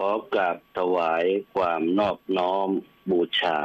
ขอกราบถวายความนอบน้อมบูชา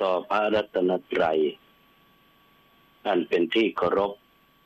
ต่อพระรัตนตรัยอันเป็นที่เคารพ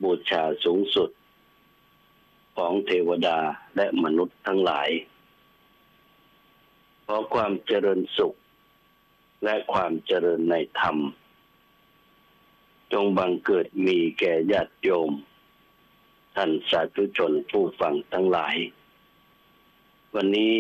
บูชาสูงสุด ของเทวดาและมนุษย์ทั้งหลายขอความเจริญสุข และความเจริญในธรรม จงบังเกิดมีแก่ญาติโยม ท่านสาธุชนผู้ฟังทั้งหลาย วันนี้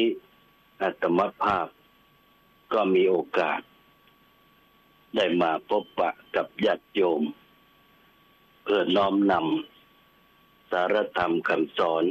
อาตมภาพก็มีโอกาส ได้มาพบปะกับญาติโยม เพื่อน้อมนำสารธรรมคำสอน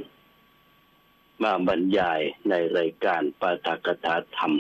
มาบรรยายในรายการปาฐกถาธรรม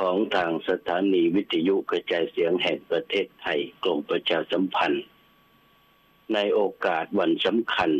ของทางสถานีวิทยุกระจายเสียงแห่งประเทศไทยกรมประชาสัมพันธ์ ในโอกาสวันสำคัญ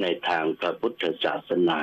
ในทางพระพุทธศาสนา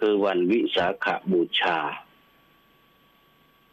คือวันวิสาขบูชา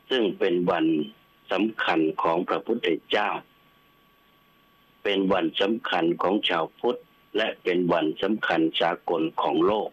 ซึ่งเป็นวันสำคัญของพระพุทธเจ้า เป็นวันสำคัญของชาวพุทธและเป็นวันสำคัญสากลของโลก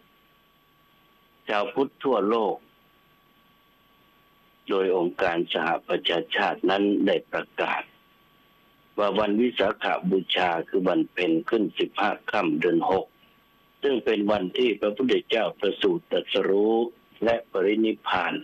ชาวพุทธทั่วโลก โดยองค์การสหประชาชาตินั้นได้ประกาศ ว่าวันวิสาขบูชาคือวันเพ็ญขึ้นสิบห้าค่ำเดือนหก ซึ่งเป็นวันที่พระพุทธเจ้าประสูติตรัสรู้และปรินิพพาน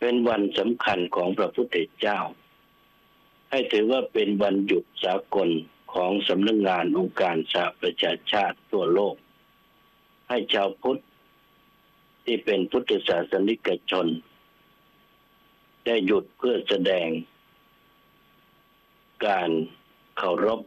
เป็นวันสำคัญของพระพุทธเจ้า ให้ถือว่าเป็นวันหยุดสากลของสำนักงงานองค์การสหประชาชาติทั่วโลก ให้ชาวพุทธ ที่เป็นพุทธศาสนิกชน ได้หยุดเพื่อแสดง การเคารพ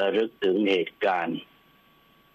ระลึกถึงเหตุการณ์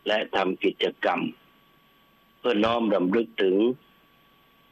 และทำกิจกรรม เพื่อน้อมรำลึกถึง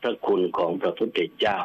พระคุณของพระพุทธเจ้า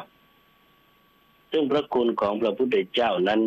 ซึ่งพระคุณของพระพุทธเจ้านั้น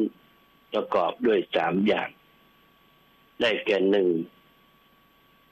ประกอบด้วยสามอย่าง ได้แก่หนึ่ง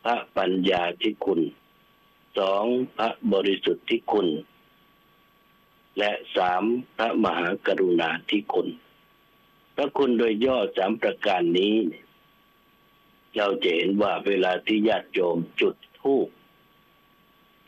พระปัญญาที่คุณสองพระบริสุทธิ์ที่คุณ และสามพระมหากรุณาที่คุณ พระคุณโดยย่อสามประการนี้ เราจะเห็นว่าเวลาที่ญาติโยมจุดธูป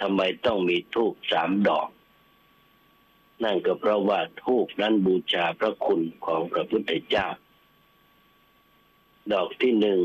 ทำไมต้องมีธูปสามดอก นั่นก็เพราะว่าธูปนั้นบูชาพระคุณของพระพุทธเจ้า ดอกที่หนึ่ง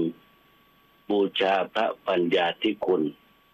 บูชาพระปัญญาที่คุณ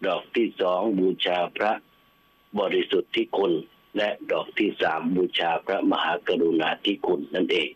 ดอกที่สองบูชาพระบริสุทธิ์ที่คุณ และดอกที่สามบูชาพระมหากรุณาธิคุณนั่นเอง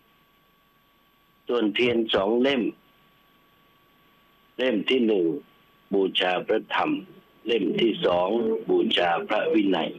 ส่วนเทียนสองเล่ม เล่มที่หนึ่งบูชาพระธรรม เล่มที่สองบูชาพระวินัย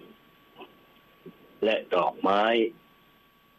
และดอกไม้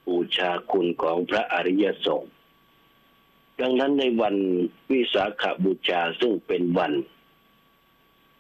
บูชาคุณของพระอริยสงฆ์ดังนั้นในวันวิสาขบูชาซึ่งเป็นวัน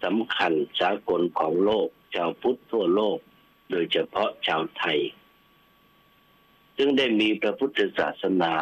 สำคัญสากลของโลก ชาวพุทธทั่วโลก โดยเฉพาะชาวไทย ซึ่งได้มีพระพุทธศาสนา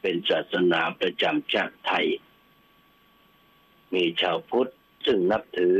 เป็นศาสนาประจำชาติไทย มีชาวพุทธซึ่งนับถือ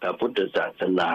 พระพุทธศาสนา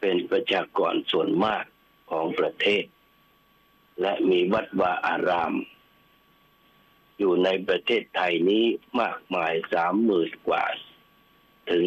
เป็นประชากรส่วนมากของประเทศ และมีวัดวาอาราม อยู่ในประเทศไทยนี้มากมายสามหมื่นกว่า ถึง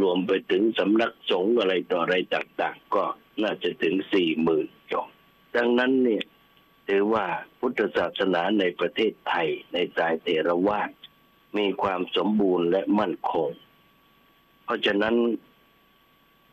รวมไปถึงสำนักสงฆ์อะไรต่ออะไรต่างๆ ก็น่าจะถึงสี่หมื่นจบดังนั้นเนี่ยถือว่าพุทธศาสนาในประเทศไทยในสายเทรวาส มีความสมบูรณ์และมั่นคง เพราะฉะนั้น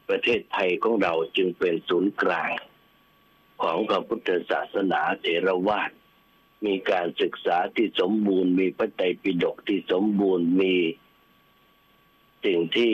ประเทศไทยของเราจึงเป็นศูนย์กลาง ของพระพุทธศาสนาเทรวาสมีการศึกษาที่สมบูรณ์ มีพระไตรปิฎกที่สมบูรณ์มีสิ่งที่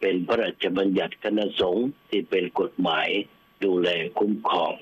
เป็นพระราชบัญญัติคณะสงฆ์ที่เป็นกฎหมายดูแลคุ้มครอง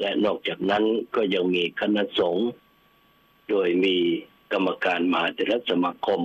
และนอกจากนั้นก็ยังมีคณะสงฆ์โดยมี กรรมการมหาเถรสมาคม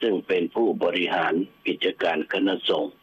ซึ่งเป็นผู้บริหารกิจการคณะสงฆ์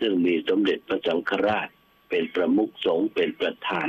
ซึ่งมีสมเด็จพระสังฆราชเป็นประมุขสงฆ์เป็นประธาน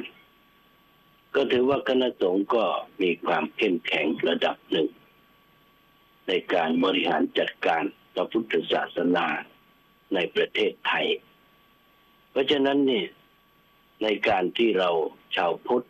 ก็ถือว่าคณะสงฆ์ก็มีความเข้มแข็งระดับหนึ่ง ในการบริหารจัดการพระพุทธศาสนาในประเทศไทย เพราะฉะนั้นนี่ในการที่เราชาวพุทธ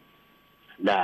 ได้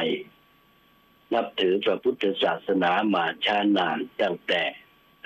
นับถือพระพุทธศาสนามาช้านานตั้งแต่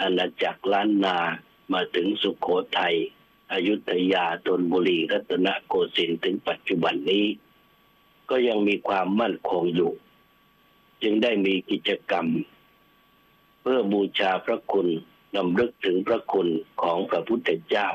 อาณาจักรล้านนามาถึงสุขโขทัยอยุธยาธนบุรีรัตนโกสินทร์ถึงปัจจุบันนี้ ก็ยังมีความมั่นคงอยู่ จึงได้มีกิจกรรม เพื่อบูชาพระคุณนำลึกถึงพระคุณของพระพุทธเจ้า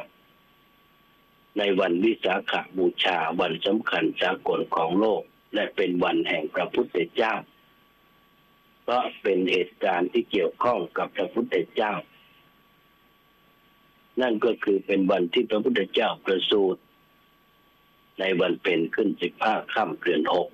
ในวันวิสาขบูชาวันสำคัญสากลของโลก และเป็นวันแห่งพระพุทธเจ้า เพราะเป็นเหตุการณ์ที่เกี่ยวข้องกับพระพุทธเจ้า นั่นก็คือเป็นวันที่พระพุทธเจ้าประสูติในวันเป็นขึ้นสิบห้าค่ำเดือนหก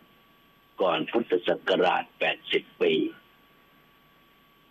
ก่อนพุทธศักราชแปดสิบปี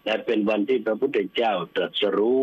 และเป็นวันที่พระพุทธเจ้าตรัสรู้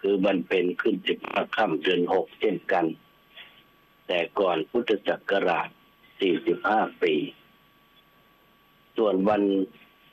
คือวันเป็นขึ้นสิบห้าค่ำเดือนหกเช่นกัน แต่ก่อนพุทธศักราชสี่สิบห้าปี ส่วนวัน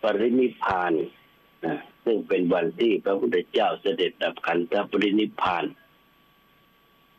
ปรินิพานนะซึ่งเป็นวันที่พระพุทธเจ้าเสด็จดับขันธปรินิพาน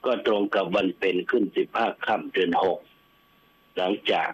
ก็ตรงกับวันเป็นขึ้นสิบห้าค่ำเดือนหกหลังจาก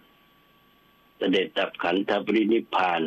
เสด็จดับขันธปรินิพพาน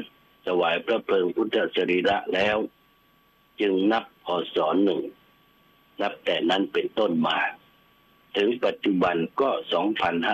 ถวายพระเพลิงพุทธสรีระแล้ว จึงนับพศหนึ่งนับแต่นั้นเป็นต้นมา ถึงปัจจุบันก็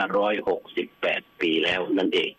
2,568 ปีแล้วนั่นเอง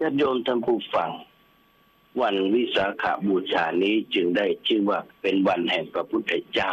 ญาติโยมท่านผู้ฟัง วันวิสาขาบูชานี้จึงได้ชื่อว่าเป็นวันแห่งพระพุทธเจ้า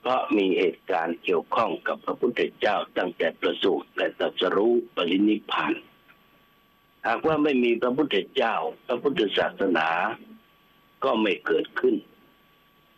เพราะมีเหตุการณ์เกี่ยวข้องกับพระพุทธเจ้าตั้งแต่ประสูติและตรัสรู้ปรินิพพานหากว่าไม่มีพระพุทธเจ้า พระพุทธศาสนาก็ไม่เกิดขึ้น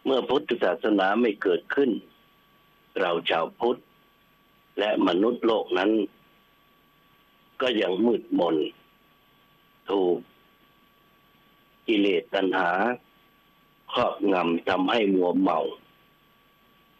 เมื่อพุทธศาสนาไม่เกิดขึ้น เราชาวพุทธและมนุษย์โลกนั้น ก็ยังมืดมนถูก กิเลสตัณหา ครอบงำทำให้มัวเมา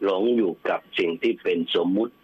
หลงอยู่กับสิ่งที่เป็นสมมุติ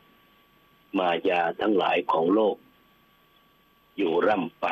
มายาทั้งหลายของโลก อยู่ร่ำไป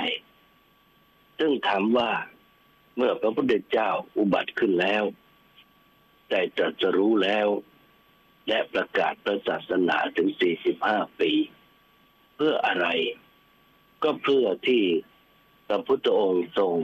ซึ่งถามว่าเมื่อพระพุทธเจ้าอุบัติขึ้นแล้ว ได้ตรัสรู้แล้ว และประกาศพระศาสนาถึง 45 ปี เพื่ออะไร ก็เพื่อที่พระพุทธองค์ทรง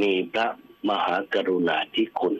มีพระมหากรุณาธิคุณ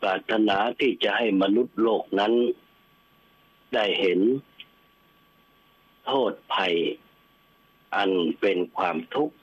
ปรารถนาที่จะให้มนุษย์โลกนั้น ได้เห็น โทษภัย อันเป็นความทุกข์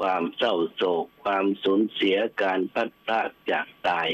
ความเศร้าโศก ความสูญเสียการพัดพลาดจากตาย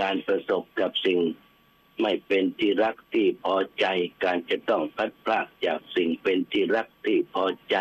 การประสบกับสิ่งไม่เป็นที่รักที่พอใจ การจะต้องพัดพลาดจากสิ่งเป็นที่รักที่พอใจ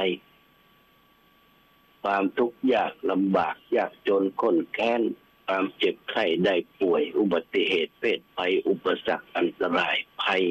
ความทุกข์ยากลำบากยากจนข้นแค้นความเจ็บไข้ได้ป่วย อุบัติเหตุเพศภัยอุปสรรคอันตรายภัย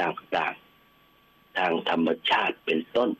ต่างๆ ทางธรรมชาติเป็นต้น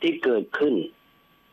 ที่เกิดขึ้น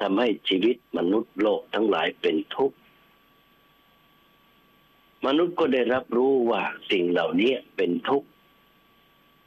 ทำให้ชีวิตมนุษย์โลกทั้งหลายเป็นทุกข์ มนุษย์ก็ได้รับรู้ว่าสิ่งเหล่านี้เป็นทุกข์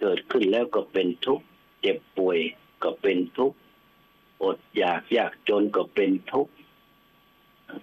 เกิดขึ้นแล้วก็เป็นทุกข์ เจ็บป่วยก็เป็นทุกข์ อดอยากยากจนก็เป็นทุกข์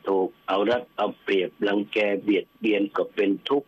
ถูกเอารัดเอาเปรียบรังแกเบียดเบียนก็เป็นทุกข์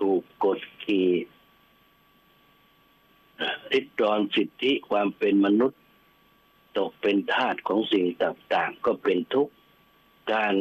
ถูกกดขี่ริดรอนสิทธิความเป็นมนุษย์ ตกเป็นทาสของสิ่งต่างๆ ก็เป็นทุกข์การ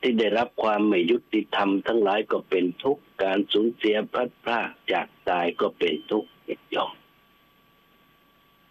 ที่ได้รับความไม่ยุติธรรมทั้งหลายก็เป็นทุกข์การสูญเสียพลัดพรากจากตายก็เป็นทุกข์ยอม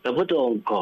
พระพุทธองค์ก็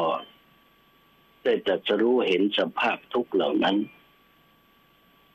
ได้ตรัสรู้เห็นสภาพทุกเหล่านั้น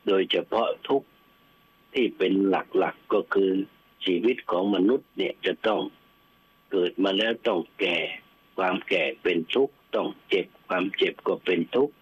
โดยเฉพาะทุกที่เป็นหลักๆก็คือชีวิตของมนุษย์เนี่ยจะต้องเกิดมาแล้วต้องแก่ ความแก่เป็นทุกข์ต้องเจ็บ ความเจ็บก็เป็นทุกข์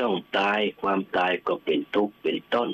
ต้องตายความตายก็เป็นทุกข์เป็นต้น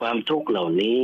ความทุกข์เหล่านี้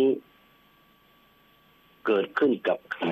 เกิดขึ้นกับใคร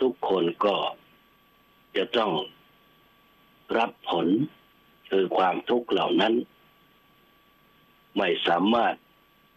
ทุกคนก็จะต้อง รับผลคือความทุกข์เหล่านั้น ไม่สามารถ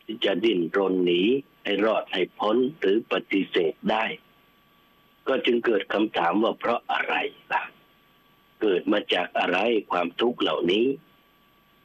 ที่จะดิ้นรนหนีให้รอดให้พ้นหรือปฏิเสธได้ ก็จึงเกิดคำถามว่าเพราะอะไรล่ะ เกิดมาจากอะไรความทุกข์เหล่านี้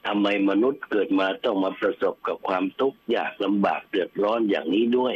ทำไมมนุษย์เกิดมาต้องมาประสบกับความทุกข์ยากลำบากเดือดร้อนอย่างนี้ด้วย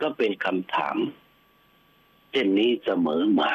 ก็เป็นคำถามเช่นนี้เสมอมา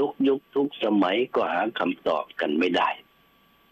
ทุกยุคทุกสมัยก็หาคำตอบกันไม่ได้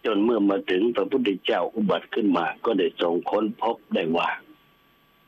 จนเมื่อมาถึงพระพุทธเจ้าอุบัติขึ้นมา ก็ได้ทรงค้นพบได้ว่า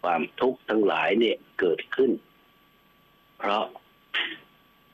ความทุกข์ทั้งหลายเนี่ยเกิดขึ้น เพราะ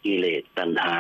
กิเลสตัณหา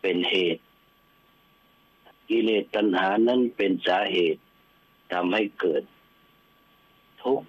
เป็นเหตุ กิเลสตัณหานั้นเป็นสาเหตุทำให้เกิด ทุกข์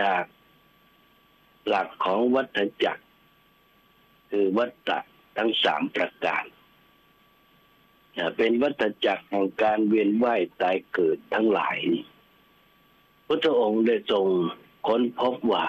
จากหลักของวัฏจักร คือวัฏฏะทั้งสามประการ เป็นวัฏจักรของการเวียนว่ายตายเกิดทั้งหลายนี่พระองค์ได้ทรงค้นพบว่า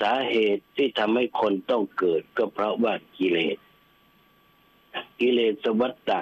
สาเหตุที่ทำให้คนต้องเกิดก็เพราะว่ากิเลส กิเลสวัฏฏะ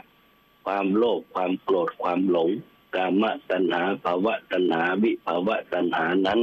ความโลภความโกรธความหลง กามตัณหาภาวะตัณหาวิภาวะตัณหานั้น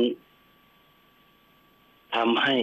ทำให้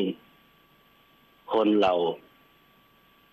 คนเรา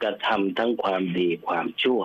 กระทำทั้งความดีความชั่ว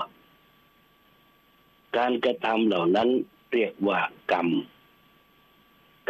การกระทำเหล่านั้นเรียกว่ากรรม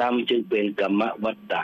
กรรมจึงเป็นกรรมวัฏฏะ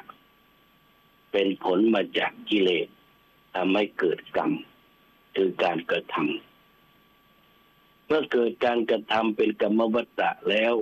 เป็นผลมาจากกิเลสทำให้เกิดกรรม คือการกระทำเมื่อเกิดการกระทำเป็นกรรมวัฏฏะแล้ว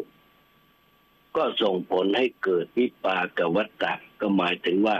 ก็ส่งผลให้เกิดวิปากวัฏฏะก็หมายถึงว่า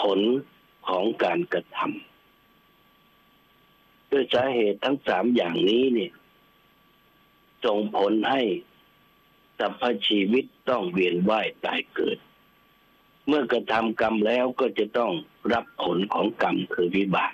ผล ของการกระทำด้วยสาเหตุทั้งสามอย่างนี้เนี่ยส่งผลให้สรรพชีวิตต้องเวียนว่ายตายเกิด เมื่อกระทำกรรมแล้วก็จะต้องรับผลของกรรมคือวิบาก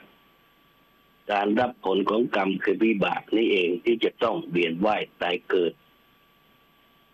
การรับผลของกรรมคือวิบากนี่เองที่จะต้องเวียนว่ายตายเกิด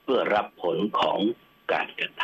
เพื่อรับผลของการกระท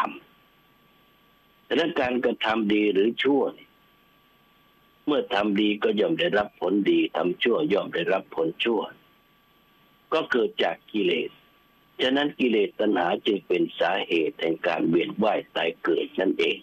ำดังนั้นการกระทำดีหรือชั่ว เมื่อทำดีก็ย่อมได้รับผลดีทำชั่วย่อมได้รับผลชั่ว ก็เกิดจากกิเลส ฉะนั้นกิเลสตัณหาจึงเป็นสาเหตุแห่งการเวียนว่ายตายเกิดนั่นเอง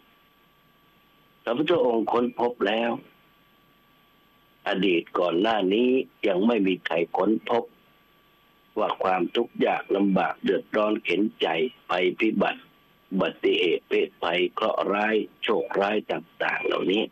พระพุทธองค์ค้นพบแล้ว อดีตก่อนหน้านี้ยังไม่มีใครค้นพบ ว่าความทุกข์ยากลำบากเดือดร้อนเข็นใจไปพิบัติบัติเหตุเพศภัยเคราะห์ร้ายโชคร้ายต่าง ๆ เหล่านี้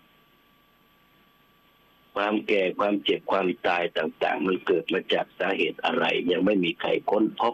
ความแก่ความเจ็บความตายต่าง ๆ มันเกิดมาจากสาเหตุอะไร ยังไม่มีใครค้นพบ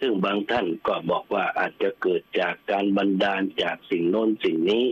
ซึ่งบางท่านก็บอกว่าอาจจะเกิดจากการบันดาลจากสิ่งโน้นสิ่งนี้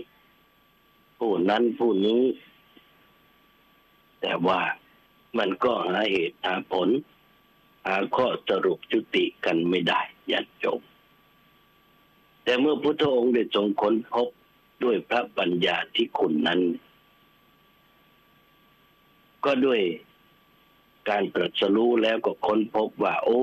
ผู้นั้นผู้นี้ แต่ว่ามันก็หาเหตุหาผล หาข้อสรุปจุติกันไม่ได้ยันจบ แต่เมื่อพุทธองค์ได้ทรงค้นพบด้วยพระปัญญาที่คุณนั้น ก็ด้วยการตรัสรู้แล้วก็ค้นพบว่า โอ้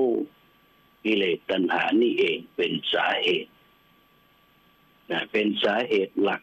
กิเลสตัณหานี่เองเป็นสาเหตุนะเป็นสาเหตุหลัก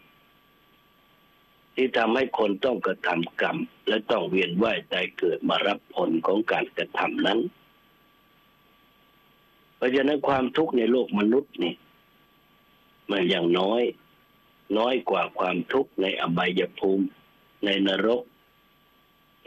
ที่ทำให้คนต้องกระทำกรรม และต้องเวียนว่ายตายเกิดมารับผลของการกระทำนั้น เพราะฉะนั้นความทุกข์ในโลกมนุษย์นี่มันอย่างน้อย น้อยกว่าความทุกข์ในอบายภูมิ ในนรก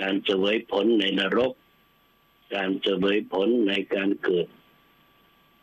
การเสวยผลในนรก การเสวยผลในการเกิด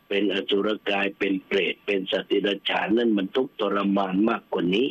เป็นอสุรกายเป็นเปรตเป็นสติรฉานนั่นมันทุกข์ทรมานมากกว่านี้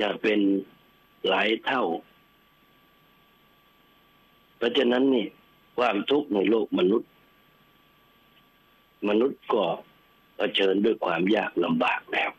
จะเป็นหลายเท่า เพราะฉะนั้นนี่ความทุกข์ในโลกมนุษย์ มนุษย์ก็ผชิญด้วยความยากลำบากแล้ว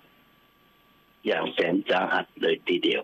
อย่างแสนสาหัสเลยทีเดียว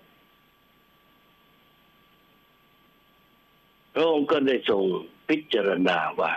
พระองค์ก็ได้ทรงพิจารณาว่า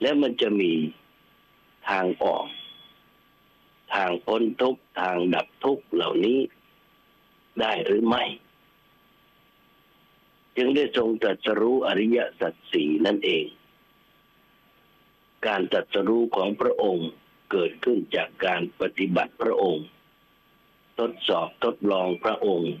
แล้วมันจะมีทางออก ทางพ้นทุกทางดับทุกเหล่านี้ได้หรือไม่ จึงได้ทรงตรัสรู้อริยสัจสี่นั่นเอง การตัสรู้ของพระองค์เกิดขึ้นจากการปฏิบัติพระองค์ ทดสอบทดลองพระองค์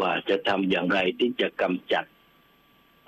ว่าจะทำอย่างไรที่จะกำจัด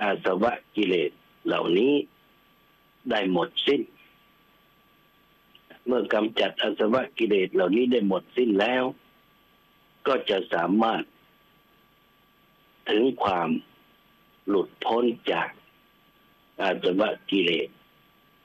อาสวะกิเลสเหล่านี้ได้หมดสิ้น เมื่อกำจัดอาสวะกิเลสเหล่านี้ได้หมดสิ้นแล้ว ก็จะสามารถ ถึงความหลุดพ้นจากอาสวะกิเลส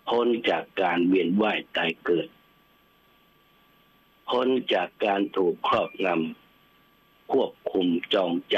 พ้นจากการเวียนว่ายตายเกิด พ้นจากการถูกครอบงำควบคุมจองจ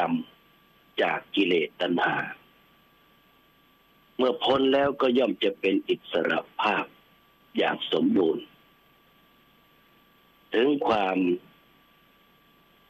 ำจากกิเลสตัณหา เมื่อพ้นแล้วก็ย่อมจะเป็นอิสระภาพอย่างสมบูรณ์ ถึงความ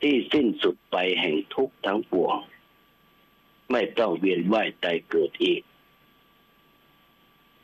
ที่สิ้นสุดไปแห่งทุกข์ทั้งปวง ไม่ต้องเวียนว่ายตายเกิดอีก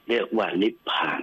เรียกว่านิพพาน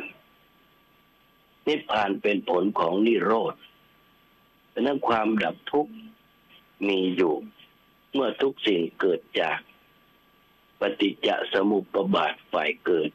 นิพพานเป็นผลของนิโรธดังนั้นความดับทุกข์มีอยู่ เมื่อทุกสิ่งเกิดจาก ปฏิจจสมุปบาทฝ่ายเกิด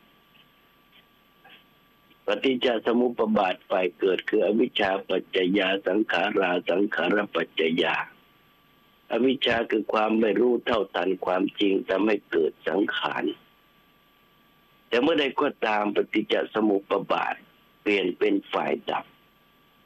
ปฏิจจสมุปบาทฝ่ายเกิด คืออวิชชาปัจจยาสังขาราสังขารปัจจยา อวิชชาคือความไม่รู้เท่าทันความจริงทำให้เกิดสังขาร แต่เมื่อใดก็ตามปฏิจจสมุปบาทเปลี่ยนเป็นฝ่ายดับ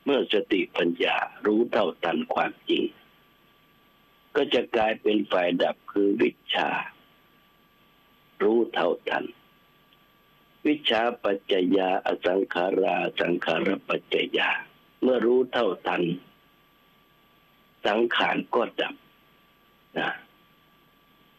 เมื่อสติปัญญารู้เท่าทันความจริง ก็จะกลายเป็นฝ่ายดับคือวิชา รู้เท่าทัน วิชาปัจจยาอสังขาราสังขารปัจจยา เมื่อรู้เท่าทัน สังขารก็ดับนะ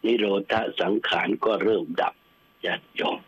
นิโรธสังขารก็เริ่มดับจัดจบ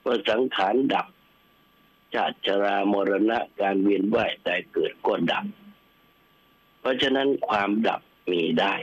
เมื่อสังขารดับชาติชรามรณะการเวียนว่ายตายเกิดก็ดับ เพราะฉะนั้นความดับมีได้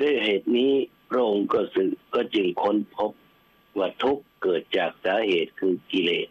ด้วยเหตุนี้ ระองค์ก็สึกก็จึงค้นพบว่าทุกข์เกิดจากสาเหตุคือกิเลส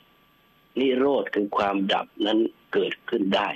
นิโรธคือความดับนั้นเกิดขึ้นได้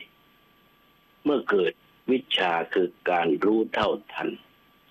เมื่อเกิดวิชาคือการรู้เท่าทัน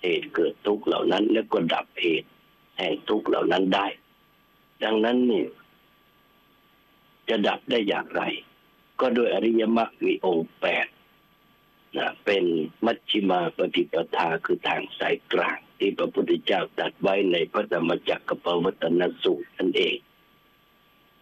เหตุเกิดทุกข์เหล่านั้น แล้วก็ดับเหตุแห่งทุกข์เหล่านั้นได้ ดังนั้นนี่จะดับได้อย่างไร ก็โดยอริยมรรคมีองค์แปด นะเป็นมัชฌิมาปฏิปทาคือทางสายกลาง ที่พระพุทธเจ้าตรัสไว้ในพระธรรมจักรปวัตนสูตรนั่นเอง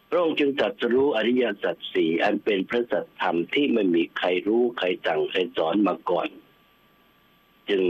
พระองค์จึงตรัสรู้อริยสัจสี่อันเป็นพระสัจธรรมที่ไม่มีใครรู้ใครสั่งใครสอนมาก่อน จึง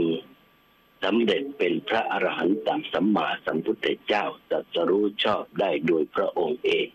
สำเร็จเป็นพระอรหันตสัมมาสัมพุทธเจ้าตรัสรู้ชอบได้โดยพระองค์เอง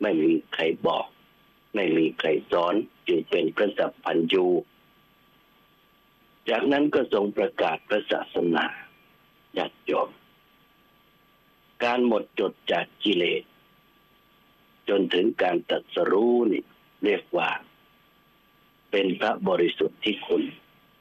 ไม่มีใครบอก ไม่มีใครสอน จึงเป็นพระสัพพัญญู จากนั้นก็ทรงประกาศพระศาสนายัดยมการหมดจดจากกิเลส จนถึงการตัดสรู้นี่เรียกว่า เป็นพระบริสุทธิ์ที่คุณ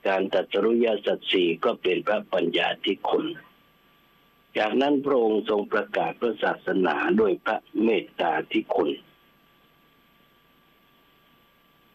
การตัดสรุญาสัตสีก็เป็นพระปัญญาที่คุณ จากนั้นพระองค์ทรงประกาศพระศาสนาด้วยพระเมตตาที่คุณ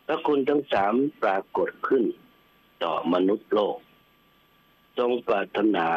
พระคุณทั้งสามปรากฏขึ้น ต่อมนุษย์โลก ทรงปรารถนา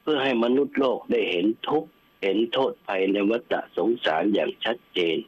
เพื่อให้มนุษย์โลกได้เห็นทุกข์เห็นโทษภัยในวัฏสงสารอย่างชัดเจน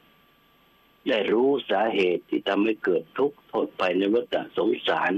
ได้รู้สาเหตุที่ทำให้เกิดทุกข์โทษภัยในวัฏสงสาร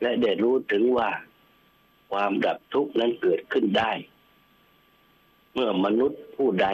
และได้รู้ถึงว่า ความดับทุกข์นั้นเกิดขึ้นได้ เมื่อมนุษย์ผู้ใด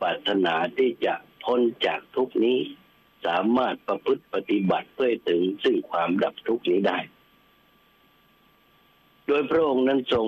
ปรารถนาที่จะพ้นจากทุกนี้ สามารถประพฤติปฏิบัติเพื่อถึงซึ่งความดับทุกข์นี้ได้ โดยพระองค์นั้นทรง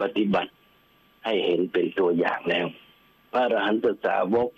ปฏิบัติให้เห็นเป็นตัวอย่างแล้ว พระอรหันตสาวก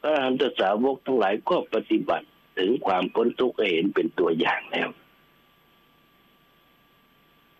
พระอรหันตสาวกทั้งหลายก็ปฏิบัติถึงความพ้นทุกข์ให้เห็นเป็นตัวอย่างแล้ว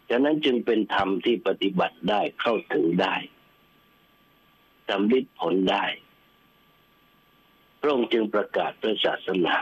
ฉะนั้นจึงเป็นธรรมที่ปฏิบัติได้เข้าถึงได้สำลิดผลได้ พระองค์จึงประกาศพระศาสนา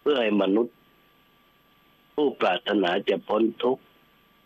เพื่อให้มนุษย์ ผู้ปรารถนาจะพ้นทุกข์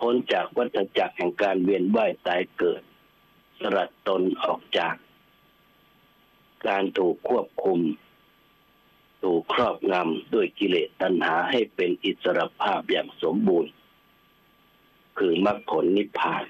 พ้นจากวัฏจักรแห่งการเวียนว่ายตายเกิด สลัดตนออกจาก การถูกควบคุม ถูกครอบงำด้วยกิเลสตัณหาให้เป็นอิสรภาพอย่างสมบูรณ์ คือมรรคผลนิพพาน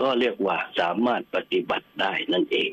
ก็เรียกว่าสามารถปฏิบัติได้นั่นเอง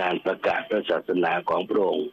การประกาศพระศาสนาของพระองค์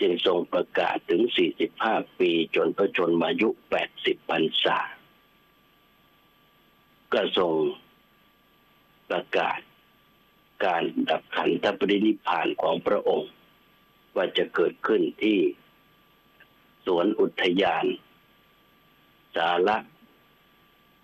จึงทรงประกาศถึง 45 ปีจนพระชนมายุ 80 พรรษา ก็ทรงประกาศการดับขันธปรินิพานของพระองค์ ว่าจะเกิดขึ้นที่ สวนอุทยาน สาระ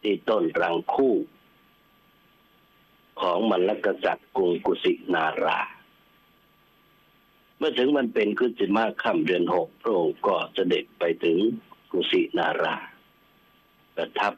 ที่ต้นรังคู่ ของมรรคษัตริย์กรุงกุสินารา เมื่อถึงมันเป็นขึ้นสิมาค่ำเดือนหกพระองค์ก็เสด็จไปถึงกุสินารา ประทับ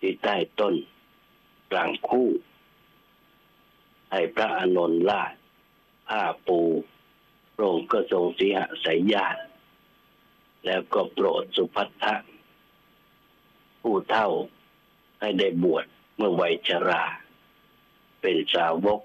ที่ใต้ต้นรังคู่ ให้พระอานนท์ลาดผ้าปูพระองค์ก็ทรงสีหสายญาติแล้วก็โปรดสุพัทธะผู้เท่าให้ได้บวชเมื่อวัยชรา เป็นสาวก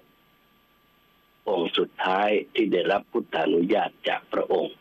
องค์สุดท้ายที่ได้รับพุทธานุญาตจากพระองค์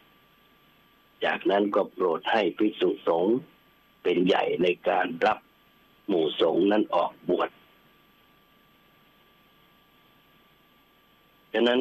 จากนั้นก็โปรดให้ภิกษุสงฆ์เป็นใหญ่ในการรับหมู่สงฆ์นั้นออกบวชฉะนั้น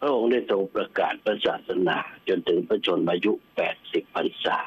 พระองค์ได้ทรงประกาศพระศาสนาจนถึงพระชนมายุ 80พรรษา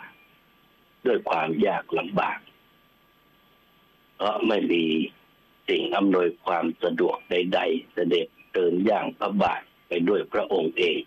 ด้วยความยากลำบาก เพราะไม่มี สิ่งอำนวยความสะดวกใด ๆ เสด็จเดินย่างพระบาทไปด้วยพระองค์เอง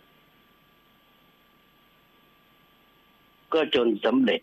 ก็จนสำเร็จ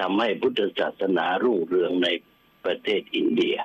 ทำให้พุทธศาสนารุ่งเรืองในประเทศอินเดีย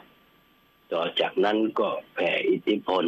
ต่อจากนั้นก็แผ่อิทธิพล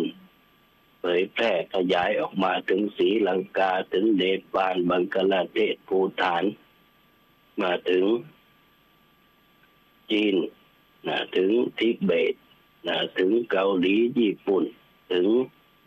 เผยแพร่ขยายออกมาถึงศรีลังกาถึงเนปาลบังกลาเทศภูฐาน มาถึงจีน นะถึงทิเบตนะถึงเกาหลีญี่ปุ่น ถึง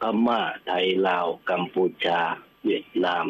พม่าไทยลาวกัมพูชา เวียดนาม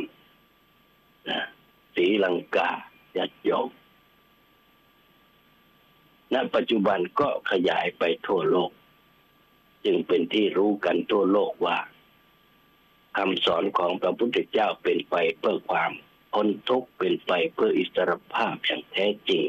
นะศรีลังกายัดยมณปัจจุบันก็ขยายไปทั่วโลก จึงเป็นที่รู้กันทั่วโลกว่าคำสอนของพระพุทธเจ้าเป็นไปเพื่อความพ้นทุกข์เป็นไปเพื่ออิสรภาพอย่างแท้จริง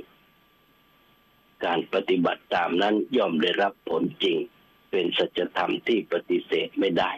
การปฏิบัติตามนั้นย่อมได้รับผลจริง เป็นสัจธรรมที่ปฏิเสธไม่ได้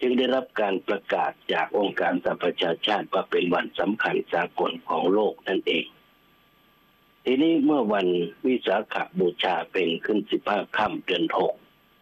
จึงได้รับการประกาศจากองค์การสหประชาชาติว่าเป็นวันสำคัญสากลของโลกนั่นเอง ทีนี้เมื่อวันวิสาขบูชาเป็นขึ้นสิบห้าค่ำเดือนหก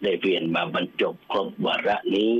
ได้เวียนมาบรรจบครบวาระนี้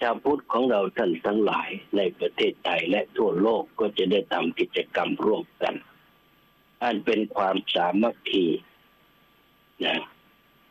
ชาวพุทธของเราท่านทั้งหลายในประเทศไทยและทั่วโลกก็จะได้ทำกิจกรรมร่วมกัน อันเป็นความสามัคคีนะ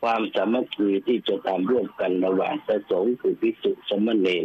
ความสามัคคีที่จะทำร่วมกันระหว่างพระสงฆ์คือภิกษุสมณเณร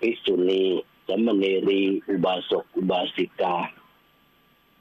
ภิกษุณีสมณเณรีอุบาสกอุบาสิกา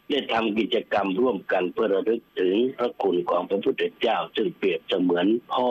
ได้ทำกิจกรรมร่วมกันเพื่อระลึกถึงพระคุณของพระพุทธเจ้า ซึ่งเปรียบเสมือนพ่อ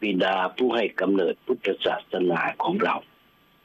บิดาผู้ให้กำเนิดพุทธศาสนาของเรา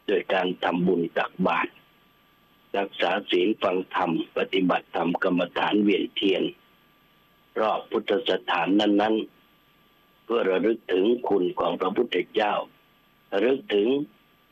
โดยการทำบุญตักบาตร รักษาศีลฟังธรรม ปฏิบัติธรรมกรรมฐานเวียนเทียน รอบพุทธสถานนั้น ๆ เพื่อระลึกถึงคุณของพระพุทธเจ้าระลึกถึง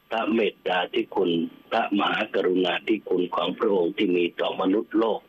พระเมตตาที่คุณพระมหากรุณาที่คุณของพระองค์ที่มีต่อมนุษย์โลก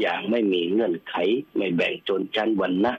อย่างไม่มีเงื่อนไข ไม่แบ่งชนชั้นวรรณะ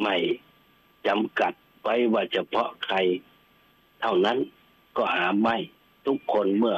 ไม่จำกัดไว้ว่าเฉพาะใคร เท่านั้นก็หาไม่ ทุกคนเมื่อ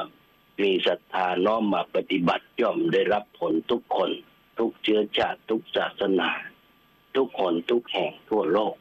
มีศรัทธาน้อมมาปฏิบัติย่อมได้รับผลทุกคน ทุกเชื้อชาติทุกศาสนา ทุกคนทุกแห่งทั่วโลก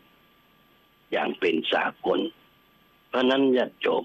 อย่างเป็นสากล เพราะนั้นญาติโยม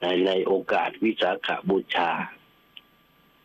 ในในโอกาสวิสาขาบูชา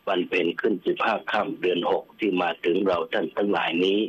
วันเป็นขึ้นสิบห้าค่ำเดือนหกที่มาถึงเราท่านทั้งหลายนี้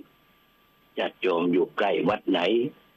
ญาติโยมอยู่ใกล้วัดไหน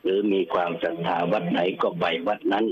หรือมีความศรัทธาวัดไหนก็ไปวัดนั้น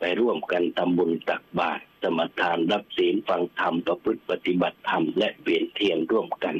ไปร่วมกันทำบุญตักบาตรสมทานรับศีลฟังธรรมประพฤติปฏิบัติธรรมและเปลี่ยนเทียนร่วมกัน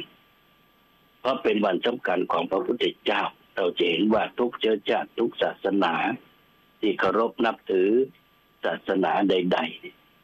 เพราะเป็นวันสำคัญของพระพุทธเจ้า เราจะเห็นว่าทุกเชื้อชาติทุกศาสนา ที่เคารพนับถือศาสนาใด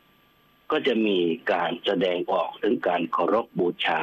ๆ ก็จะมีการแสดงออกถึงการเคารพบูชา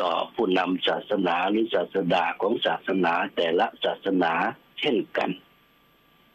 ต่อผู้นำศาสนาหรือศาสดาของศาสนาแต่ละศาสนาเช่นกัน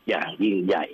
อย่างยิ่งใหญ่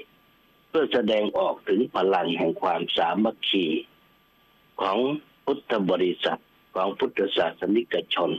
พื่อแสดงออกถึงพลังแห่งความสามัคคีของพุทธบริษัทของพุทธศาสนิกชน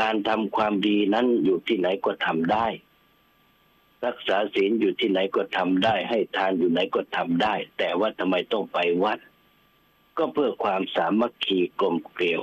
การทำความดีนั้นอยู่ที่ไหนก็ทำได้ รักษาศีลอยู่ที่ไหนก็ทำได้ ให้ทานอยู่ไหนก็ทำได้ แต่ว่าทำไมต้องไปวัด ก็เพื่อความสามัคคีกลมเกลียว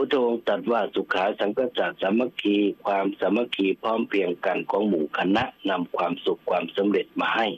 พุทธองค์ตรัสว่าสุขาสังกษะสามัคคีความสามัคคีพร้อมเพียงกันของหมู่คณะนำความสุขความสำเร็จมาให้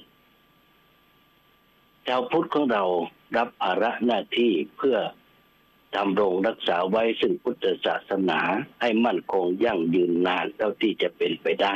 ชาวพุทธของเรารับภาระหน้าที่เพื่อดำรงรักษาไว้ซึ่งพุทธศาสนาให้มั่นคงยั่งยืนนานเท่าที่จะเป็นไปได้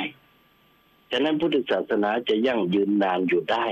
ฉะนั้นพุทธศาสนาจะยั่งยืนนานอยู่ได้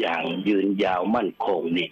อย่างยืนยาวมั่นคงนี่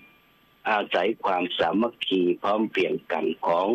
อาศัยความสามัคคีพร้อมเพียงกันของ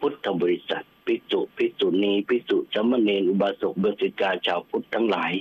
พุทธบริษัทภิกษุภิกษุณีภิกษุสามเณรอุบาสกเบสิกาชาวพุทธทั้งหลาย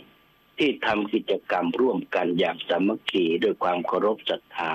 ที่ทำกิจกรรมร่วมกันอย่างสามัคคีด้วยความเคารพศรัทธา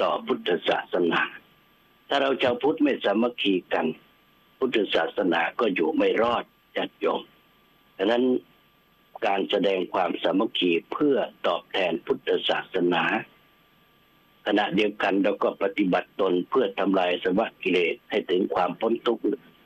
ต่อพุทธศาสนา ถ้าเราชาวพุทธไม่สามัคคีกัน พุทธศาสนาก็อยู่ไม่รอดจัดโยมดังนั้นการแสดงความสามัคคีเพื่อตอบแทนพุทธศาสนา ขณะเดียวกันเราก็ปฏิบัติตนเพื่อทำลายสวะกิเลสให้ถึงความพ้นทุกข์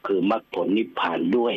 คือมรรคผลนิพพานด้วย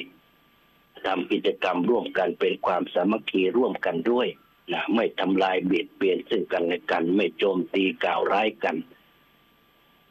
ทำกิจกรรมร่วมกันเป็นความสามัคคีร่วมกันด้วยนะไม่ทำลายเบียดเบียนซึ่งกันและกัน ไม่โจมตีกล่าวร้ายกัน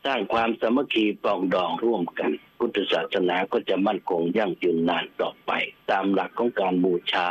สร้างความสามัคคีปองดองร่วมกัน พุทธศาสนาก็จะมั่นคงยั่งยืนนานต่อไป ตามหลักของการบูชา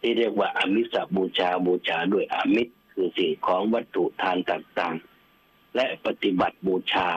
ที่เรียกว่าอามิสบูชาบูชาด้วยอามิตร คือสิ่งของวัตถุทานต่างๆ และปฏิบัติบูชา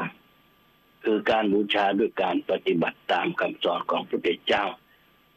คือการบูชาด้วยการปฏิบัติตามคำสอนของพระพุทธเจ้า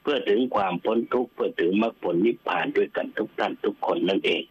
เพื่อถึงความพ้นทุกข์เพื่อถึงมรรคผลนิพพานด้วยกันทุกท่านทุกคนนั่นเอง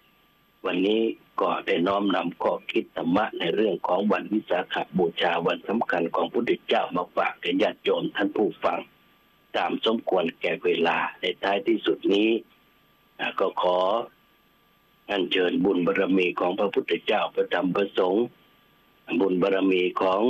วันนี้ก็ได้น้อมนำข้อคิดธรรมะในเรื่องของวันวิสาขบูชาวันสำคัญของพระพุทธเจ้ามาฝากแก่ญาติโยมท่านผู้ฟัง ตามสมควรแก่เวลาในท้ายที่สุดนี้ก็ขอ อัญเชิญบุญบารรมีของพระพุทธเจ้าประธรรมประสงค์บุญบารรมีของ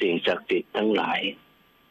สิ่งศักดิ์สิทธิ์ทั้งหลาย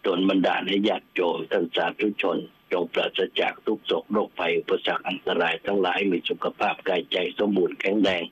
ตนบรรดาให้ญาติโยมท่านสาธุชน จงปราศจากทุกโศกโรคภัยอุปสรรคอันตรายทั้งหลายมีสุขภาพกายใจสมบูรณ์แข็งแรง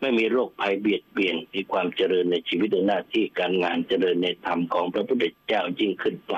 ไม่มีโรคภัยเบียดเบียนมีความเจริญในชีวิตและหน้าที่การงานเจริญในธรรมของพระพุทธเจ้ายิ่งขึ้นไป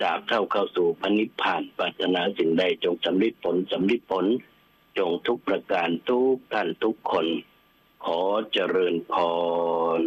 ตราบเท่าเข้าสู่พระนิพพานปรารถนาสิ่งใดจงสำลิดผลสำลิดผล จงทุกประการทุกท่านทุกคน ขอเจริญพร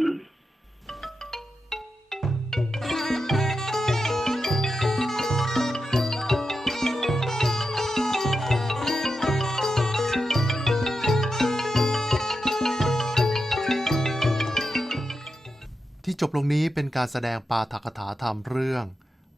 ที่จบลงนี้เป็นการแสดงปาฐกถาธรรมเรื่อง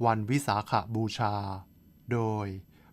วันวิสาขบูชา โดย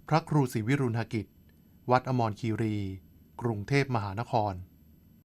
พระครูศรีวิรุณหกิจ วัดอมรคีรี กรุงเทพมหานคร